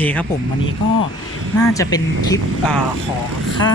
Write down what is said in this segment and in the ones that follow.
เคครับผมวันนี้ก็น่าจะเป็นคลิปอขอค่า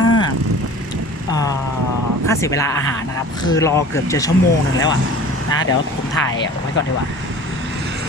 ค่าเสียเวลาอาหารนะครับ คือรอเกือบจะชั่วโมงหนึ่งแล้วอะนะเดี๋ยวผมถ่ายเอาไว้ก่อนดีกว่า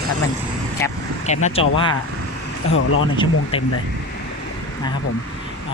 แป๊บนึงแคปแคปหน้าจอว่าเออรอหนึ่งชั่วโมงเต็มเลยนะครับผมเ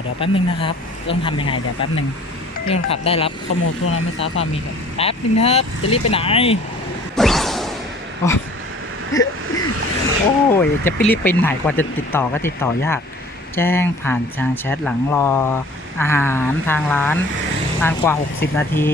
เดี๋ยวแป๊บนึงนะครับต้องทำยังไงเดี๋ยวแป๊บนึงนี่คนขับได้รับข้อมูลทั่วนั้นไม่ทราบว่ามีครับแป๊บนึงครับจะรีบไปไหน โอ้ย จะไปรีบไปไหนกว่าจะติดต่อก็ติดต่อยาก แจ้งผ่านทางแชทหลังรอ อาหารทางร้านนานกว่า 60 นาที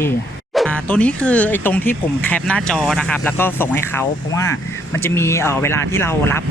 อ่าตัวนี้คือไอ้ตรงที่ผมแคปหน้าจอนะครับ แล้วก็ส่งให้เขาเพราะว่ามันจะมีเอ่อเวลาที่เรารับ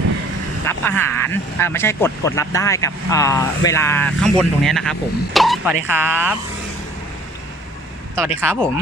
รับอาหารอ่าไม่ใช่กดกดรับได้กับเอ่อเวลาข้างบนตรงนี้นะครับผม สวัสดีครับ สวัสดีครับผม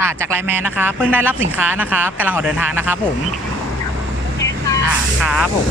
อ่าจากไลแมนนะครับเพิ่งได้รับสินค้านะครับกำลังออกเดินทางนะครับผมอ่าครับผม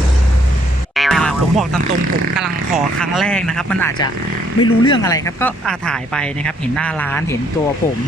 อ่าผมบอกตามตรงผมกำลังขอครั้งแรกนะครับ มันอาจจะไม่รู้เรื่องอะไรครับ ก็อาถ่ายไปนะครับ เห็นหน้าร้านเห็นตัวผม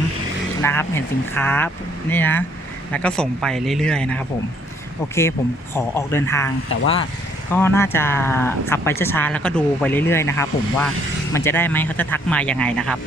นะครับ เห็นสินค้านี่นะ แล้วก็ส่งไปเรื่อยๆนะครับ ผมโอเคผมขอออกเดินทาง แต่ว่าก็น่าจะขับไปช้าๆแล้วก็ดูไปเรื่อยๆนะครับ ผมว่ามันจะได้ไหมเขาจะทักมายังไงนะครับ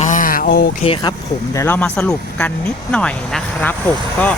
อ่า โอเคครับผมเดี๋ยวเรามาสรุปกันนิดหน่อยนะครับผมก็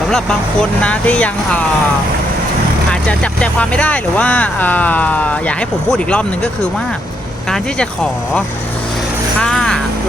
สำหรับบางคนนะที่ยังออาจจะจับใจความไม่ได้หรือว่าออยากให้ผมพูดอีกรอบหนึ่งก็คือว่า การที่จะขอค่า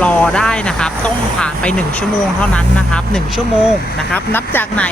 รอได้นะครับ ต้องผ่านไป 1 ชั่วโมงเท่านั้นนะครับ 1 ชั่วโมงนะครับ นับจากไหน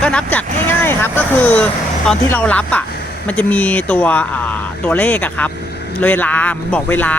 ก็นับจากง่ายๆครับ ก็คือตอนที่เรารับอะมันจะมีตัวตัวเลขอะครับ เวลามันบอกเวลา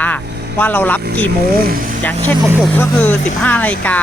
ว่าเรารับกี่โมง อย่างเช่นของผมก็คือ 15นาฬิกา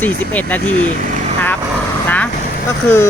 41 นาทีนะครับนะก็คือ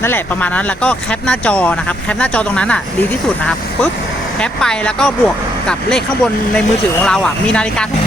นั่นแหละประมาณนั้นแล้วก็แคปหน้าจอนะครับแคปหน้าจอตรงนั้นอะดีที่สุดนะครับปุ๊บแคปไปแล้วก็บวกกับเลขข้างบนในมือถือของเราอะมีนาฬิกาทุก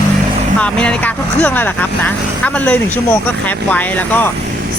อ่ามีนาฬิกาทุกเครื่องเลยแหละครับนะถ้ามันเลย 1 ชั่วโมงก็แคปไว้แล้วก็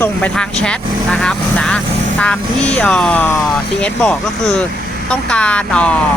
ส่งไปทางแชทนะครับนะตามที่เอ่อ CS บอกก็คือต้องการเอ่อ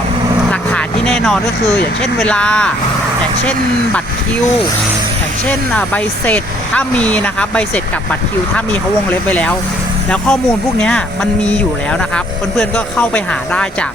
อนก็คือ อย่างเช่นเวลา อย่างเช่นบัตรคิว อย่างเช่นใบเสร็จถ้ามีนะครับใบเสร็จกับบัตรคิว ถ้ามีเขาวงเล็บไปแล้ว แล้วข้อมูลพวกนี้มันมีอยู่แล้วนะครับ เพื่อนๆก็เข้าไปหาได้จาก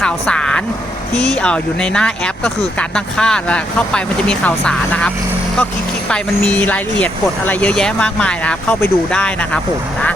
ข่าวสารที่อยู่ในหน้าแอปก็คือการตั้งค่าแล้วเข้าไปมันจะมีข่าวสารนะครับ ก็คลิกๆไปมันมีรายละเอียดกดอะไรเยอะแยะมากมายนะครับ เข้าไปดูได้นะครับผมนะ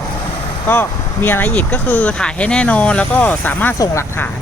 ก็มีอะไรอีกก็คือถ่ายให้แน่นอนแล้วก็สามารถส่งหลักฐาน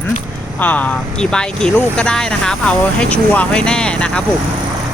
กี่ใบกี่ลูกก็ได้นะครับ เอาให้ชัวร์ให้แน่นะครับผม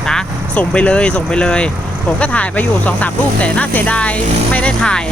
นะส่งไปเลยส่งไปเลย ผมก็ถ่ายไปอยู่2อสามรูปแต่น่าเสียดายไม่ได้ถ่าย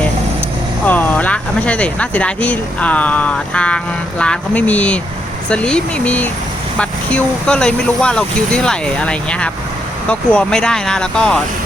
เออละไม่ใช่สิน่าเสียดายที่ทางร้านเขาไม่มีสลีปไม่มีบัตรคิว ก็เลยไม่รู้ว่าเราคิวที่เท่าไหร่อะไรเงี้ยครับก็กลัวไม่ได้นะ แล้วก็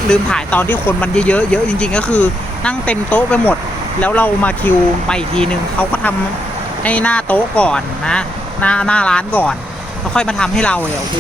ลืมถ่ายตอนที่คนมันเยอะๆเยอะจริง ๆ ก็คือนั่งเต็มโต๊ะไปหมด แล้วเรามาคิวไปอีกทีนึงเขาก็ทำให้หน้าโต๊ะก่อนนะ หน้าหน้าร้านก่อน แล้วค่อยมาทำให้เราเนี่ยโอ้โห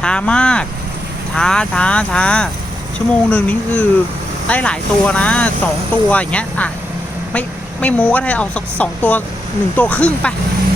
ช้ามาก ช้าช้าช้าชั่วโมงหนึ่งนี่คือได้หลายตัวนะสองตัวอย่างเงี้ยอะไม่ไม่โม้ก็ได้เอาสักสองตัวหนึ่งตัวครึ่งไป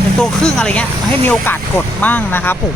หนึ่งตัวครึ่งอะไรเงี้ยให้มีโอกาสกดมั่งนะครับผม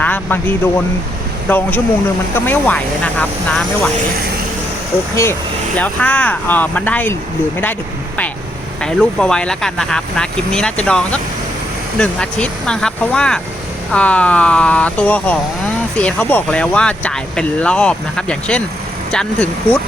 นะบางทีโดนดองชั่วโมงหนึ่งมันก็ไม่ไหวนะครับนะไม่ไหวโอเค แล้วถ้าเออมันได้หรือไม่ได้เดี๋ยวผมแปะแปะรูปเอาไว้แล้วกันนะครับนะคลิปนี้น่าจะดองสัก หนึ่งอาทิตย์นะครับ เพราะว่าตัวของ c ีเขาบอกแล้วว่าจ่ายเป็นรอบนะครับ อย่างเช่น จันทร์ถึงพุธ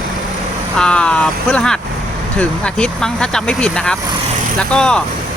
อ่าพฤหัสถึงอาทิตย์มั้งถ้าจำไม่ผิดนะครับ แล้วก็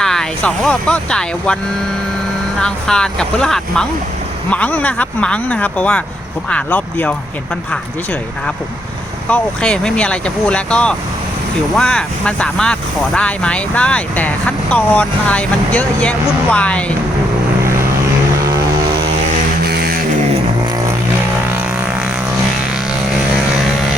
จ่ายสองรอบก็จ่ายวันอังคารกับพฤหัสมั้งมั้งนะครับมั้งนะครับ เพราะว่าผมอ่านรอบเดียวเห็นผ่านๆเฉยๆนะครับผมก็โอเคไม่มีอะไรจะพูดแล้วก็ ถือว่ามันสามารถขอได้ไหมได้ แต่ขั้นตอนอะไรมันเยอะแยะวุ่นวาย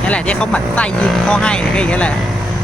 นี่แหละที่เขาหมั่นไส้ยิงข้อให้ก็อย่างนี้แหละ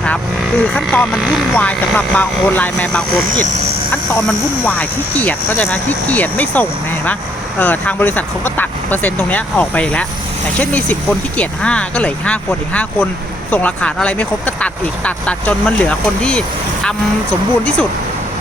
ครับคือขั้นตอนมันวุ่นวายสำหรับบางออนไลน์แมนบางคนผิดขั้นตอนมันวุ่นวายขี้เกียจเข้าใจไหมขี้เกียจไม่ส่งไงนะเออทางบริษัทเขาก็ตัดเปอร์เซ็นต์ตรงนี้ออกไปแล้ว อย่างเช่นมี 10 คนขี้เกียจ5ก็เหลืออีก5คนอีก 5 คนส่งหลักฐานอะไรไม่ครบก็ตัดอีกตัดตัดจนมันเหลือคนที่ทำสมบูรณ์ที่สุด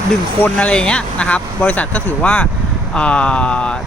หนึ่งคนอะไรเงี้ยนะครับบริษัทก็ถือว่า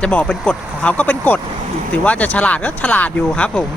จะบอกเป็นกฎของเขาก็เป็นกฎถือว่าจะฉลาดก็ฉลาดอยู่ครับผม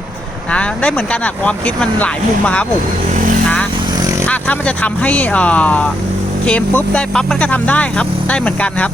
นะได้เหมือนกันอะความคิดมันหลายมุมอะครับผมนะถ้าถ้ามันจะทำให้เคมปุ๊บได้ปั๊บมันก็ทำได้ครับ ได้เหมือนกันครับ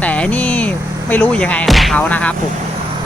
แต่นี่ไม่รู้ยังไงของเขานะครับผม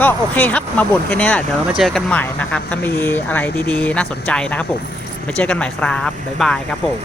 ก็โอเคครับมาบ่นแค่นี้แหละเดี๋ยวเรามาเจอกันใหม่นะครับ ถ้ามีอะไรดีๆ น่าสนใจนะครับผมไปเจอกันใหม่ครับบ๊ายบายครับผม